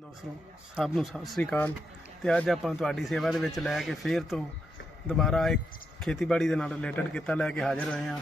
ਦੋਸਤੋ, ਸਭ ਨੂੰ ਸਤਿ ਸ੍ਰੀ ਅਕਾਲ। ਤੇ ਅੱਜ ਆਪਾਂ ਤੁਹਾਡੀ ਸੇਵਾ ਦੇ ਵਿੱਚ ਲੈ ਕੇ ਫੇਰ ਤੋਂ ਦੁਬਾਰਾ ਇੱਕ ਖੇਤੀਬਾੜੀ ਦੇ ਨਾਲ ਰਿਲੇਟਡ ਕਿੱਤਾ ਲੈ ਕੇ ਹਾਜ਼ਰ ਹੋਏ ਹਾਂ।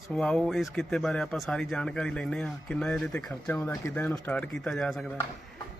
ਸੋ ਆਓ, ਇਸ ਕਿੱਤੇ ਬਾਰੇ ਆਪਾਂ ਸਾਰੀ ਜਾਣਕਾਰੀ ਲੈਣੇ ਹਾਂ, ਕਿੰਨਾ ਇਹਦੇ ਤੇ ਖਰਚਾ ਆਉਂਦਾ, ਕਿੱਦਾਂ ਇਹਨੂੰ ਸਟਾਰਟ ਕੀਤਾ ਜਾ ਸਕਦਾ ਹੈ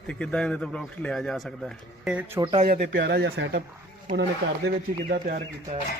ਤੇ ਕਿੱਦਾਂ ਇਹਦੇ ਤੋਂ ਪ੍ਰੋਫਿਟ ਲਿਆ ਜਾ ਸਕਦਾ ਹੈ। ਇਹ ਛੋਟਾ ਜਿਹਾ ਤੇ ਪਿਆਰਾ ਜਿਹਾ ਸੈਟਅਪ ਉਹਨਾਂ ਨੇ ਘਰ ਦੇ ਵਿੱਚ ਹੀ ਕਿੱਦਾਂ ਤਿਆਰ ਕੀਤਾ ਹੈ।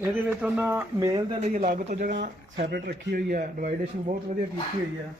ਇਹਦੇ ਵਿੱਚ ਉਹਨਾਂ ਮੇਲ ਦੇ ਲਈ ਅਲੱਗ ਤੋਂ ਜਗ੍ਹਾ ਸੈਪਰੇਟ ਰੱਖੀ ਹੋਈ ਹੈ ਡਿਵਾਈਡੇਸ਼ਨ ਬਹੁਤ ਵਧੀਆ ਕੀਤੀ ਹੋਈ ਹੈ।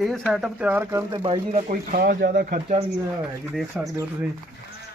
ਇਹ ਸੈਟਅਪ ਤਿਆਰ ਕਰਨ ਤੇ ਬਾਈ ਜੀ ਦਾ ਕੋਈ ਖਾਸ ਜ਼ਿਆਦਾ ਖਰਚਾ ਵੀ ਨਹੀਂ ਹੋਇਆ ਜੀ, ਦੇਖ ਸਕਦੇ ਹੋ ਤੁਸੀਂ।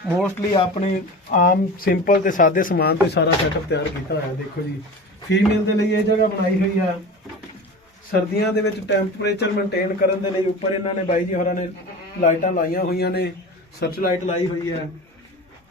ਮੋਸਟਲੀ ਆਪਣੇ ਆਮ ਸਿੰਪਲ ਤੇ ਸਾਦੇ ਸਮਾਨ ਤੋਂ ਸਾਰਾ ਸੈਟਅਪ ਤਿਆਰ ਕੀਤਾ ਹੋਇਆ, ਦੇਖੋ ਜੀ। ਫੀਮੇਲ ਦੇ ਲਈ ਇਹ ਜਗ੍ਹਾ ਬਣਾਈ ਹੋਈ ਆ। ਸਰਦੀਆਂ ਦੇ ਵਿੱਚ ਟੈਂਪਰੇਚਰ ਮੇਨਟੇਨ ਕਰਨ ਦੇ ਲਈ ਉੱਪਰ ਇਹਨਾਂ ਨੇ ਬਾਈ ਜੀ ਹੋਰਾਂ ਨੇ ਲਾਈਟਾਂ ਲਾਈਆਂ ਹੋਈਆਂ ਨੇ ਸਰਚ ਲਾਈਟ ਲਾਈ ਹੋਈ ਹੈ।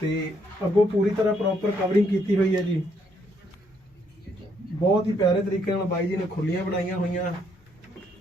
ਤੇ ਅੱਗੋਂ ਪੂਰੀ ਤਰ੍ਹਾਂ ਪ੍ਰੋਪਰ ਕਵਰਿੰਗ ਕੀਤੀ ਹੋਈ ਹੈ ਜੀ। ਬਹੁਤ ਹੀ ਪਿਆਰੇ ਤਰੀਕੇ ਨਾਲ ਬਾਈ ਜੀ ਨੇ ਖੁੱਲੀਆਂ ਬਣਾਈਆਂ ਹੋਈਆਂ।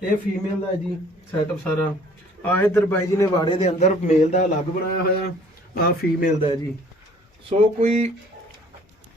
ਇਹ ਫੀਮੇਲ ਦਾ ਹੈ ਜੀ ਸੈਟਅਪ ਸਾਰਾ। ਆ ਇਧਰ ਬਾਈ ਜੀ ਨੇ ਵਾੜੇ ਦੇ ਅੰਦਰ ਮੇਲ ਦਾ ਅਲੱਗ ਬਣਾਇਆ ਹੋਇਆ, ਆ ਫੀਮੇਲ ਦਾ ਜੀ। ਸੋ ਕੋਈ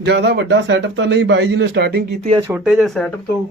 ਜ਼ਿਆਦਾ ਵੱਡਾ ਸੈਟਅਪ ਤਾਂ ਨਹੀਂ, ਬਾਈ ਜੀ ਨੇ ਸਟਾਰਟਿੰਗ ਕੀਤੀ ਹੈ ਛੋਟੇ ਜਿਹੇ ਸੈਟਅਪ ਤੋਂ।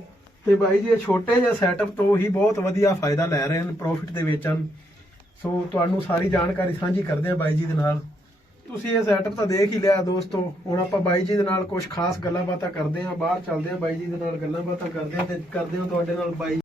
ਤੇ ਬਾਈ ਜੀ, ਇਹ ਛੋਟੇ ਜਿਹੇ ਸੈਟਅਪ ਤੋਂ ਹੀ ਬਹੁਤ ਵਧੀਆ ਫਾਇਦਾ ਲੈ ਰਹੇ ਹਨ ਪ੍ਰੋਫਿਟ ਦੇ ਵਿੱਚ ਹਨ। ਸੋ ਤੁਹਾਨੂੰ ਸਾਰੀ ਜਾਣਕਾਰੀ ਸਾਂਝੀ ਕਰਦੇ ਹਾਂ ਬਾਈ ਜੀ ਦੇ ਨਾਲ। ਤੁਸੀਂ ਇਹ ਸੈਟਅਪ ਤਾਂ ਦੇਖ ਹੀ ਲਿਆ ਦੋਸਤੋ। ਹੁਣ ਆਪਾਂ ਬਾਈ ਜੀ ਦੇ ਨਾਲ ਕੁਝ ਖਾਸ ਗੱਲਾਂ ਬਾਤਾਂ ਕਰਦੇ ਹਾਂ, ਬਾਹਰ ਚੱਲਦੇ ਹਾਂ ਬਾਈ ਜੀ ਦੇ ਨਾਲ ਗੱਲਾਂ ਬਾਤਾਂ ਕਰਦੇ ਹਾਂ ਤੇ ਕਰਦੇ ਹਾਂ ਤੁਹਾਡੇ ਨਾਲ ਬਾਈ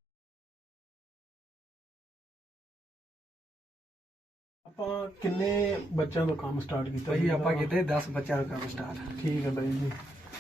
ਆਪਾਂ ਕਿੰਨੇ ਬੱਚਿਆਂ ਤੋਂ ਕੰਮ ਸਟਾਰਟ ਕੀਤਾ ਭਾਈ ਜੀ ਆਪਾਂ? ਕਿਤੇ 10 ਬੱਚਿਆਂ ਦਾ ਕੰਮ ਸਟਾਰਟ ਠੀਕ ਹੈ ਬਾਈ ਜੀ।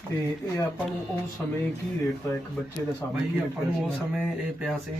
ਤੇ ਇਹ ਆਪਾਂ ਨੂੰ ਉਸ ਸਮੇਂ ਕੀ ਰੇਟ ਦਾ ਇੱਕ ਬੱਚੇ ਦਾ ਹਿਸਾਬ ਭਾਈ ਆਪਾਂ ਨੂੰ ਸੀਗਾ? ਸਮੇਂ ਇਹ ਪਿਆ ਸੀ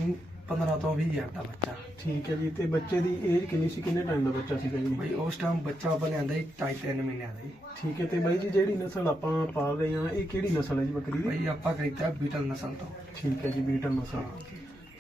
15 ਤੋਂ 20 ਹਜ਼ਾਰ ਦਾ ਬੱਚਾ। ਠੀਕ ਹੈ ਜੀ ਤੇ ਬੱਚੇ ਦੀ ਏਜ ਕਿੰਨੀ ਸੀ? ਕਿੰਨੇ ਟਾਈਮ ਦਾ ਬੱਚਾ ਸੀਗਾ ਜੀ? ਭਾਈ ਉਸ ਟਾਈਮ ਬੱਚਾ ਆਪਾਂ ਲਿਆਂਦਾ ਇੱਕ ਢਾਈ ਤਿੰਨ ਮਹੀਨਿਆਂ ਦਾ ਜੀ। ਠੀਕ ਹੈ ਤੇ ਬਾਈ ਜੀ ਜਿਹੜੀ ਨਸਲ ਆਪਾਂ ਪਾਲ ਰਹੇ ਹਾਂ ਇਹ ਕਿਹੜੀ ਨਸਲ ਹੈ ਜੀ ਬੱਕਰੀ ਦੀ? ਭਾਈ ਆਪਾਂ ਖਰੀਦਿਆ ਬੀਟਲ ਨਸਲ ਤੋਂ। ਠੀਕ ਹੈ ਜੀ ਬੀਟਲ ਨਸਲ।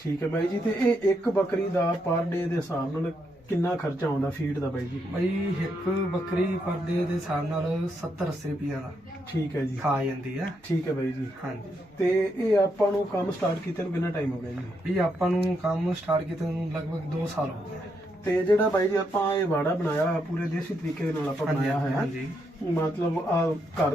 ਠੀਕ। ਹੈ ਬਾਈ ਜੀ ਤੇ ਇਹ ਇੱਕ ਬੱਕਰੀ ਦਾ ਪਰ ਡੇ ਦੇ ਹਿਸਾਬ ਨਾਲ ਕਿੰਨਾ ਖਰਚਾ ਆਉਂਦਾ ਫੀਡ ਦਾ ਬਾਈ ਜੀ? ਭਾਈ ਇੱਕ ਬੱਕਰੀ ਪਰ ਡੇ ਦੇ ਹਿਸਾਬ ਨਾਲ 70 80 ਰੁਪਈਆ ਦਾ। ਠੀਕ ਹੈ ਜੀ। ਖਾ ਜਾਂਦੀ ਆ। ਠੀਕ ਹੈ ਬਾਈ ਜੀ। ਹਾਂਜੀ। ਤੇ ਇਹ ਆਪਾਂ ਨੂੰ ਕੰਮ ਸਟਾਰਟ ਕੀਤੇ ਨੂੰ ਕਿੰਨਾ ਟਾਈਮ ਹੋ ਗਿਆ ਜੀ? ਭਾਈ ਆਪਾਂ ਨੂੰ ਕੰਮ ਸਟਾਰਟ ਕੀਤੇ ਨੂੰ ਲਗਭਗ 2 ਸਾਲ ਹੋ ਗਏ। ਤੇ ਜਿਹੜਾ ਬਾਈ ਜੀ ਆਪਾਂ ਇਹ ਵਾੜਾ ਬਣਾਇਆ ਹੋਇਆ ਪੂਰੇ ਦੇਸੀ ਤਰੀਕੇ ਦੇ ਨਾਲ ਆਪਾਂ ਬਣਾਇਆ ਹੋਇਆ। ਹਾਂਜੀ। ਮਤਲਬ ਆ ਘਰ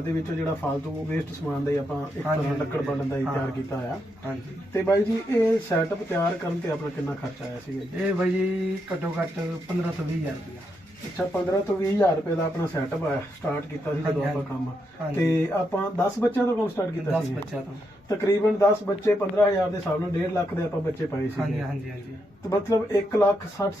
ਦੇ ਵਿੱਚੋਂ ਜਿਹੜਾ ਫालतू ਵੇਸਟ ਸਮਾਨ ਦਾ ਹੀ ਆਪਾਂ ਇੱਕ ਹਾਂਜੀ, ਤਰ੍ਹਾਂ ਲੱਕੜ ਬਾਲਣ ਦਾ ਹੀ ਹਾਂ। ਤਿਆਰ ਕੀਤਾ ਹੋਇਆ। ਹਾਂਜੀ। ਤੇ ਬਾਈ ਜੀ ਇਹ ਸੈਟਅਪ ਤਿਆਰ ਕਰਨ ਤੇ ਆਪਣਾ ਕਿੰਨਾ ਖਰਚਾ ਆਇਆ ਸੀਗਾ ਜੀ? ਇਹ ਭਾਈ ਜੀ ਘੱਟੋ ਘੱਟ 15 ਤੋਂ 20 ਹਜ਼ਾਰ ਰੁਪਈਆ ਅੱਛਾ 15 ਤੋਂ 20000 ਰੁਪਏ ਦਾ ਆਪਣਾ ਸੈਟਅਪ ਆਇਆ ਸਟਾਰਟ ਕੀਤਾ ਸੀ ਜਦੋਂ ਹਾਂਜੀ, ਆਪਾਂ ਕੰਮ। ਹਾਂਜੀ। ਤੇ ਆਪਾਂ 10 ਬੱਚਿਆਂ ਤੋਂ ਕੰਮ ਸਟਾਰਟ ਕੀਤਾ 10 ਸੀ ਬੱਚਿਆਂ ਤੋਂ। ਤਕਰੀਬਨ 10 ਬੱਚੇ 15000 ਦੇ ਹਿਸਾਬ ਨਾਲ 1.5 ਲੱਖ ਦੇ ਆਪਾਂ ਬੱਚੇ ਪਾਏ ਸੀ ਹਾਂਜੀ ਹਾਂਜੀ ਹਾਂਜੀ। ਤੇ ਮਤਲਬ 1 ਲੱਖ 60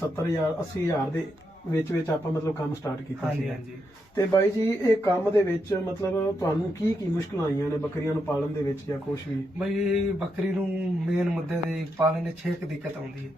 70000 80000 ਦੇ ਵਿੱਚ ਵਿੱਚ ਆਪਾਂ ਮਤਲਬ ਕੰਮ ਸਟਾਰਟ ਕੀਤਾ ਸੀ ਹਾਂਜੀ। ਤੇ ਬਾਈ ਜੀ ਇਹ ਕੰਮ ਦੇ ਵਿੱਚ ਮਤਲਬ ਤੁਹਾਨੂੰ ਕੀ ਕੀ ਮੁਸ਼ਕਲਾਂ ਆਈਆਂ ਨੇ ਬੱਕਰੀਆਂ ਨੂੰ ਪਾਲਣ ਦੇ ਵਿੱਚ ਜਾਂ ਕੁਝ ਵੀ? ਬਈ ਬੱਕਰੀ ਨੂੰ ਮੇਨ ਮੁੱਦੇ ਦੇ ਪਾਲਣ ਦੇ ਛੇਕ ਦਿੱਕਤ ਆਉਂਦੀ ਹੈ।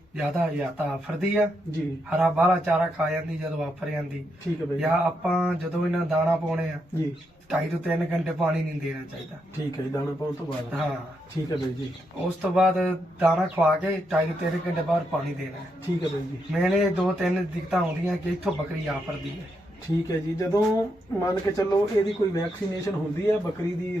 ਜ਼ਿਆਦਾ ਜਾਂ ਤਾਂ ਆਫਰਦੀ ਆ। ਜੀ। ਹਰਾ ਬਾਹਲਾ ਚਾਰਾ ਖਾ ਜਾਂਦੀ ਜਦੋਂ ਆਫਰ ਜਾਂਦੀ। ਠੀਕ ਹੈ ਬਾਈ। ਜਾਂ ਆਪਾਂ ਜਦੋਂ ਇਹਨਾਂ ਦਾਣਾ ਪਾਉਣੇ ਆ ਜੀ। ਢਾਈ ਤੋਂ 3 ਘੰਟੇ ਪਾਣੀ ਨਹੀਂ ਦੇਣਾ ਚਾਹੀਦਾ। ਠੀਕ ਹੈ ਜੀ ਦਾਣਾ ਪਾਉਣ ਤੋਂ ਬਾਅਦ? ਹਾਂ। ਠੀਕ ਹੈ ਬਾਈ ਜੀ। ਉਸ ਤੋਂ ਬਾਅਦ ਦਾਣਾ ਖਵਾ ਕੇ ਢਾਈ ਤੋਂ 3 ਘੰਟੇ ਬਾਅਦ ਪਾਣੀ ਦੇਣਾ। ਹੈ। ਠੀਕ ਹੈ ਬਾਈ ਜੀ। ਮੈਨੇ ਦੋ ਤਿੰਨ ਦਿੱਕਤਾਂ ਆਉਂਦੀਆਂ ਕਿ ਇੱਥੋਂ ਬੱਕਰੀ ਆਫਰਦੀ ਹੈ। ਠੀਕ ਹੈ ਜੀ। ਜਦੋਂ ਮੰਨ ਕੇ ਚੱਲੋ ਇਹਦੀ ਕੋਈ ਵੈਕਸੀਨੇਸ਼ਨ ਹੁੰਦੀ ਹੈ ਬੱਕਰੀ ਦੀ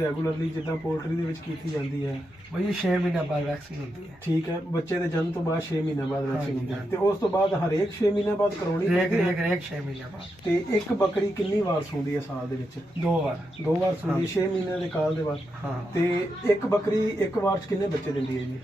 ਰੈਗੂਲਰਲੀ ਜਿੱਦਾਂ ਪੋਲਟਰੀ ਦੇ ਵਿੱਚ ਕੀਤੀ ਜਾਂਦੀ ਹੈ। ਬਈ 6 ਮਹੀਨਿਆਂ ਬਾਅਦ ਵੈਕਸੀਨ ਹੁੰਦੀ ਹੈ। ਠੀਕ ਹੈ। ਬੱਚੇ ਦੇ ਜਨਮ ਤੋਂ ਬਾਅਦ 6 ਮਹੀਨਿਆਂ ਬਾਅਦ ਵੈਕਸੀਨ ਹੁੰਦੀ ਹੈ। ਤੇ ਉਸ ਤੋਂ ਬਾਅਦ ਹਰੇਕ 6 ਮਹੀਨਿਆਂ ਬਾਅਦ ਕਰਾਉਣੀ ਰੇਕ ਪੈਂਦੀ ਹੈ। ਰੇਕ ਰੇਕ 6 ਮਹੀਨਿਆਂ ਬਾਅਦ। ਤੇ ਇੱਕ ਬੱਕਰੀ ਕਿੰਨੀ ਵਾਰ ਸੂੰਦੀ ਹੈ ਸਾਲ ਦੇ ਵਿੱਚ? ਦੋ ਵਾਰ। ਦੋ ਵਾਰ ਸੂੰਦੀ ਹੈ 6 ਮਹੀਨਿਆਂ ਦੇ ਕਾਲ ਦੇ ਬਾਅਦ। ਹਾਂ। ਤੇ ਇੱਕ ਬੱਕਰੀ ਇੱਕ ਵਾਰ ਚ ਕਿੰਨੇ ਬੱਚੇ ਦਿੰਦੀ ਹੈ ਜੀ?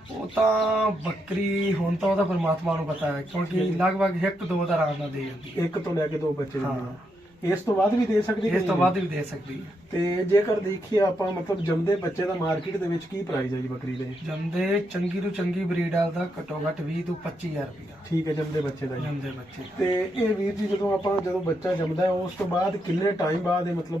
ਉਹ ਤਾਂ ਬੱਕਰੀ ਹੁਣ ਤਾਂ ਉਹਦਾ ਪਰਮਾਤਮਾ ਨੂੰ ਪਤਾ ਹੈ ਕਿਉਂਕਿ ਲਗਭਗ ਇੱਕ ਦੋ ਦਾ ਆਰਾਮ ਨਾਲ ਦੇ ਜਾਂਦੀ ਹੈ। ਇੱਕ ਤੋਂ ਲੈ ਕੇ ਦੋ ਬੱਚੇ ਹਾਂ। ਹੈ ਇਸ ਤੋਂ ਬਾਅਦ ਵੀ ਦੇ ਸਕਦੀ ਇਸ ਤੋਂ ਨਹੀਂ? ਬਾਅਦ ਵੀ ਦੇ ਸਕਦੀ ਹੈ। ਤੇ ਜੇਕਰ ਦੇਖੀਏ ਆਪਾਂ ਮਤਲਬ ਜੰਮਦੇ ਬੱਚੇ ਦਾ ਮਾਰਕੀਟ ਦੇ ਵਿੱਚ ਕੀ ਪ੍ਰਾਈਸ ਹੈ ਜੀ ਬੱਕਰੀ ਦੇ? ਜੰਮਦੇ ਚੰਗੀ ਤੋਂ ਚੰਗੀ ਬਰੀਡ ਆ ਦਾ ਘੱਟੋ ਘੱਟ 20 ਤੋਂ 25000 ਰੁਪਇਆ। ਠੀਕ ਹੈ ਜੰਮਦੇ ਬੱਚੇ ਦਾ ਜੀ। ਜੰਮਦੇ ਬੱਚੇ ਤੇ ਇਹ ਵੀਰ ਜੀ ਜਦੋਂ ਆਪਾਂ ਜਦੋਂ ਬੱਚਾ ਜੰਮਦਾ ਹੈ ਉਸ ਤੋਂ ਬਾਅਦ ਕਿੰਨੇ ਟਾਈਮ ਬਾਅਦ ਇਹ ਮਤਲਬ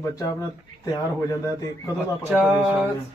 ਬੱਚਾ ਆਪਣਾ ਤਿਆਰ ਹੋ ਜਾਂਦਾ ਹੈ ਤੇ ਕਦੋਂ ਦਾ ਆਪਾਂ ਬੱਚਾ ਆਪਾਂ ਸਕਦੇ ਹਾਂ?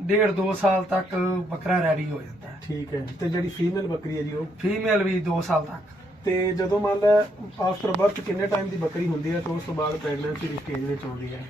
ਡੇਢ ਦੋ ਸਾਲ ਤੱਕ ਬੱਕਰਾ ਰੈਡੀ ਹੋ ਜਾਂਦਾ ਹੈ। ਠੀਕ ਹੈ ਤੇ ਜਿਹੜੀ ਫੀਮੇਲ ਬੱਕਰੀ ਹੈ ਜੀ ਉਹ? ਫੀਮੇਲ ਵੀ 2 ਸਾਲ ਤੱਕ। ਤੇ ਜਦੋਂ ਮੰਨ ਲੈ ਆਫਟਰ ਬਰਥ ਕਿੰਨੇ ਟਾਈਮ ਦੀ ਬੱਕਰੀ ਹੁੰਦੀ ਹੈ ਤੇ ਉਸ ਤੋਂ ਬਾਅਦ ਪ੍ਰੈਗਨੈਂਸੀ ਦੀ ਸਟੇਜ ਵਿੱਚ ਆਉਂਦੀ ਹੈ?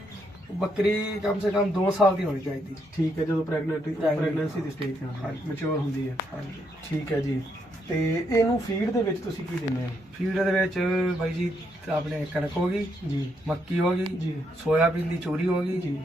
ਬੱਕਰੀ ਕਮ ਸੇ ਕਮ 2 ਸਾਲ ਦੀ ਹੋਣੀ ਚਾਹੀਦੀ। ਠੀਕ ਹੈ ਜਦੋਂ ਪ੍ਰੈਗਨੈਂਟ Pregnant- ਪ੍ਰੈਗਨੈਂਸੀ ਦੀ ਸਟੇਜ ਤੇ ਆਉਂਦੀ ਹੈ। ਮੈਚੁਰ ਹੁੰਦੀ ਹੈ। ਹਾਂਜੀ। ਠੀਕ ਹੈ ਜੀ। ਤੇ ਇਹਨੂੰ ਫੀਡ ਦੇ ਵਿੱਚ ਤੁਸੀਂ ਕੀ ਦਿੰਦੇ ਹੋ? ਫੀਡ ਦੇ ਵਿੱਚ ਬਾਈ ਜੀ ਆਪਣੇ ਕਣਕ ਹੋ ਗਈ ਜੀ। ਮੱਕੀ ਹੋ ਗਈ ਜੀ। ਸੋਇਆਬੀਨ ਦੀ ਚੂਰੀ ਹੋ ਗਈ ਜੀ।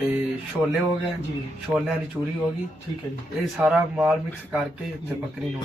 ਤੇ ਛੋਲੇ ਹੋ ਗਏ ਜੀ। ਛੋਲਿਆਂ ਦੀ ਚੂਰੀ ਹੋ ਗਈ। ਠੀਕ ਹੈ ਜੀ। ਇਹ ਸਾਰਾ ਮਾਲ ਮਿਕਸ ਕਰਕੇ ਤੇ ਬੱਕਰੀ ਨੂੰ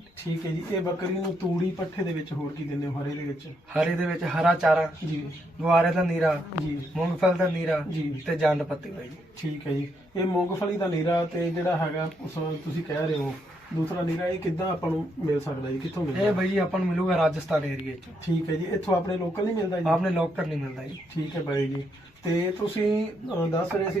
ਠੀਕ ਹੈ ਜੀ। ਇਹ ਬੱਕਰੀ ਨੂੰ ਤੂੜੀ ਪੱਠੇ ਦੇ ਵਿੱਚ ਹੋਰ ਕੀ ਦਿੰਦੇ ਹੋ ਹਰੇ ਦੇ ਵਿੱਚ? ਹਰੇ ਦੇ ਵਿੱਚ ਹਰਾ ਚਾਰਾ ਜੀ। ਗੁਆਰੇ ਦਾ ਨੀਰਾ ਜੀ। ਮੂੰਗਫਲ ਦਾ ਨੀਰਾ ਜੀ। ਤੇ ਜੰਡ ਪੱਤੀ ਬਾਈ ਜੀ। ਠੀਕ ਹੈ ਜੀ। ਇਹ ਮੂੰਗਫਲੀ ਦਾ ਨੀਰਾ ਤੇ ਜਿਹੜਾ ਹੈਗਾ ਉਸ ਤੁਸੀਂ ਕਹਿ ਰਹੇ ਹੋ ਦੂਸਰਾ ਨੀਰਾ ਇਹ ਕਿੱਦਾਂ ਆਪਾਂ ਨੂੰ ਮਿਲ ਸਕਦਾ ਜੀ? ਕਿੱਥੋਂ ਇਹ ਮਿਲਦਾ ਬਾਈ ਜੀ ਆਪਾਂ ਨੂੰ ਮਿਲੂਗਾ ਰਾਜਸਥਾਨ ਏਰੀਏ ਚ। ਠੀਕ ਹੈ ਜੀ। ਇੱਥੋਂ ਆਪਣੇ ਲੋਕਲ ਨਹੀਂ ਮਿਲਦਾ ਜੀ? ਆਪਣੇ ਲੋਕਰ ਨਹੀਂ ਮਿਲਦਾ ਜੀ। ਠੀਕ ਹੈ ਬਾਈ ਜੀ। ਤੇ ਤੁਸੀਂ ਅਹ, ਦੱਸ ਰਹੇ ਸੀ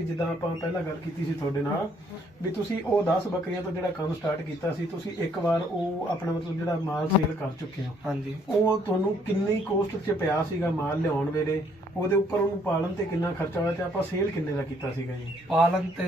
ਜਿੱਦਾਂ ਆਪਾਂ ਪਹਿਲਾਂ ਗੱਲ ਕੀਤੀ ਸੀ ਤੁਹਾਡੇ ਨਾਲ ਵੀ ਤੁਸੀਂ ਉਹ 10 ਬੱਕਰੀਆਂ ਤੋਂ ਜਿਹੜਾ ਕੰਮ ਸਟਾਰਟ ਕੀਤਾ ਸੀ ਤੁਸੀਂ ਇੱਕ ਵਾਰ ਉਹ ਆਪਣਾ ਮਤਲਬ ਜਿਹੜਾ ਮਾਲ ਸੇਲ ਕਰ ਚੁੱਕੇ ਹੋ। ਹਾਂਜੀ। ਉਹ ਤੁਹਾਨੂੰ ਕਿੰਨੀ ਕੋਸਟ 'ਚ ਪਿਆ ਸੀਗਾ ਮਾਲ ਲਿਆਉਣ ਵੇਲੇ? ਉਹਦੇ ਉੱਪਰ ਉਹਨੂੰ ਪਾਲਣ ਤੇ ਕਿੰਨਾ ਖਰਚਾ ਹੋਇਆ ਤੇ ਆਪਾਂ ਸੇਲ ਕਿੰਨੇ ਦਾ ਕੀਤਾ ਸੀਗਾ ਜੀ? ਪਾਲਣ ਤੇ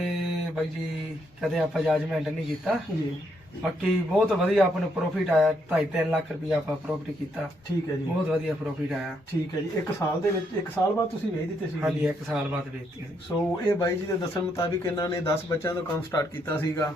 ਬਾਈ ਜੀ ਕਦੇ ਆਪਾਂ ਜਜਮੈਂਟ ਨਹੀਂ ਕੀਤਾ। ਜੀ। ਬਾਕੀ ਬਹੁਤ ਵਧੀਆ ਆਪਾਂ ਨੂੰ ਪ੍ਰੋਫਿਟ ਆਇਆ 2.5 ਲੱਖ ਰੁਪਇਆ ਆਪਾਂ ਪ੍ਰੋਫਿਟ ਕੀਤਾ। ਠੀਕ ਹੈ ਜੀ। ਬਹੁਤ ਵਧੀਆ ਪ੍ਰੋਫਿਟ ਆਇਆ। ਠੀਕ ਹੈ ਜੀ। ਇੱਕ ਸਾਲ ਦੇ ਵਿੱਚ ਇੱਕ ਸਾਲ ਬਾਅਦ ਤੁਸੀਂ ਵੇਚ ਦਿੱਤੇ ਸੀ ਹਾਂਜੀ ਇੱਕ ਸਾਲ ਬਾਅਦ ਵੇਚਤੀ ਸੀ ਸੋ ਇਹ ਬਾਈ ਜੀ ਦੇ ਦੱਸਣ ਮੁਤਾਬਿਕ ਇਹਨਾਂ ਨੇ 10 ਬੱਚਿਆਂ ਤੋਂ ਕੰਮ ਸਟਾਰਟ ਕੀਤਾ ਸੀਗਾ।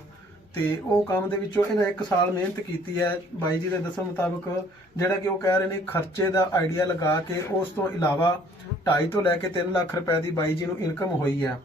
ਤੇ ਉਹ ਕੰਮ ਦੇ ਵਿੱਚੋਂ ਇਹਨਾਂ ਇੱਕ ਸਾਲ ਮਿਹਨਤ ਕੀਤੀ ਹੈ। ਬਾਈ ਜੀ ਦੇ ਦੱਸਣ ਮੁਤਾਬਕ ਜਿਹੜਾ ਕਿ ਉਹ ਕਹਿ ਰਹੇ ਨੇ ਖਰਚੇ ਦਾ ਆਈਡੀਆ ਲਗਾ ਕੇ ਉਸ ਤੋਂ ਇਲਾਵਾ 2.5 ਤੋਂ ਲੈ ਕੇ 3 ਲੱਖ ਰੁਪਏ ਦੀ ਬਾਈ ਜੀ ਨੂੰ ਇਨਕਮ ਹੋਈ ਹੈ।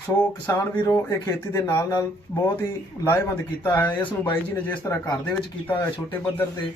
ਸੋ ਕਿਸਾਨ ਵੀਰੋ, ਇਹ ਖੇਤੀ ਦੇ ਨਾਲ ਨਾਲ ਬਹੁਤ ਹੀ ਲਾਹੇਵੰਦ ਕੀਤਾ ਹੈ। ਇਸ ਨੂੰ ਬਾਈ ਜੀ ਨੇ ਜਿਸ ਤਰ੍ਹਾਂ ਘਰ ਦੇ ਵਿੱਚ ਕੀਤਾ ਹੈ ਛੋਟੇ ਪੱਧਰ ਤੇ,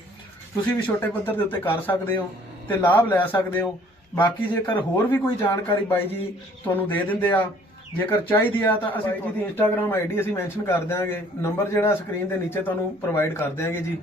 ਤੁਸੀਂ ਵੀ ਛੋਟੇ ਪੱਧਰ ਦੇ ਉੱਤੇ ਕਰ ਸਕਦੇ ਹੋ ਤੇ ਲਾਭ ਲੈ ਸਕਦੇ ਹੋ। ਬਾਕੀ ਜੇਕਰ ਹੋਰ ਵੀ ਕੋਈ ਜਾਣਕਾਰੀ ਬਾਈ ਜੀ ਤੁਹਾਨੂੰ ਦੇ ਦਿੰਦੇ ਆ, ਜੇਕਰ ਚਾਹੀਦੀ ਆ ਤਾਂ ਅਸੀਂ ਜੀ ਦੀ ਇੰਸਟਾਗ੍ਰam ਆਈਡੀ ਅਸੀਂ ਮੈਂਸ਼ਨ ਕਰ ਦਿਆਂਗੇ। ਨੰਬਰ ਜਿਹੜਾ ਸਕਰੀਨ ਦੇ ਨੀਚੇ ਤੁਹਾਨੂੰ ਪ੍ਰੋਵਾਈਡ ਕਰ ਦਿਆਂਗੇ ਜੀ।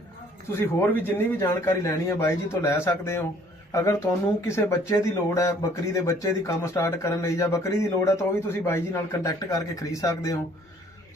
ਤੁਸੀਂ ਹੋਰ ਵੀ ਜਿੰਨੀ ਵੀ ਜਾਣਕਾਰੀ ਲੈਣੀ ਹੈ ਬਾਈ ਜੀ ਤੋਂ ਲੈ ਸਕਦੇ ਹੋ। ਅਗਰ ਤੁਹਾਨੂੰ ਕਿਸੇ ਬੱਚੇ ਦੀ ਲੋੜ ਹੈ, ਬੱਕਰੀ ਦੇ ਬੱਚੇ ਦੀ ਕੰਮ ਸਟਾਰਟ ਕਰਨ ਲਈ ਜਾਂ ਬੱਕਰੀ ਦੀ ਲੋੜ ਹੈ, ਤਾਂ ਉਹ ਵੀ ਤੁਸੀਂ ਬਾਈ ਜੀ ਨਾਲ ਕੰਟੈਕਟ ਕਰਕੇ ਖਰੀਦ ਸਕਦੇ ਹੋ।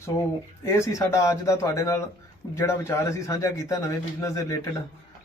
ਸੋ ਇਹ ਸੀ ਸਾਡਾ ਅੱਜ ਦਾ ਤੁਹਾਡੇ ਨਾਲ ਜਿਹੜਾ ਵਿਚਾਰ ਅਸੀਂ ਸਾਂਝਾ ਕੀਤਾ ਨਵੇਂ ਬਿਜ਼ਨਸ ਦੇ ਰਿਲੇਟਡ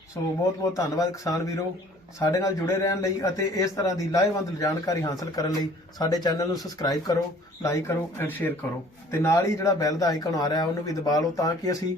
ਸੋ ਬਹੁਤ ਬਹੁਤ ਧੰਨਵਾਦ ਕਿਸਾਨ ਵੀਰੋ। ਸਾਡੇ ਨਾਲ ਜੁੜੇ ਰਹਿਣ ਲਈ ਅਤੇ ਇਸ ਤਰ੍ਹਾਂ ਦੀ ਲਾਹੇਵੰਦ ਜਾਣਕਾਰੀ ਹਾਸਲ ਕਰਨ ਲਈ ਸਾਡੇ ਚੈਨਲ ਨੂੰ ਸਬਸਕ੍ਰਾਈਬ ਕਰੋ ਲਾਈਕ ਕਰੋ ਐਂਡ ਸ਼ੇਅਰ ਕਰੋ। ਤੇ ਨਾਲ ਹੀ ਜਿਹੜਾ ਬੈਲ ਦਾ ਆਈਕਨ ਆ ਰਿਹਾ, ਉਹਨੂੰ ਵੀ ਦਬਾ ਲਓ ਤਾਂ ਕਿ ਅਸੀਂ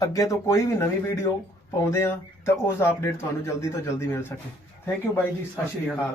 ਅੱਗੇ ਤੋਂ ਕੋਈ ਵੀ ਨਵੀਂ ਵੀਡੀਓ ਪਾਉਂਦੇ ਆ ਤਾਂ ਉਸ ਦਾ ਅਪਡੇਟ ਤੁਹਾਨੂੰ ਜਲਦੀ ਤੋਂ ਜਲਦੀ ਮਿਲ ਸਕੇ। ਥੈਂਕ ਯੂ ਬਾਈ ਜੀ ਸਤਿ ਸ਼੍ਰੀ ਅਕਾਲ।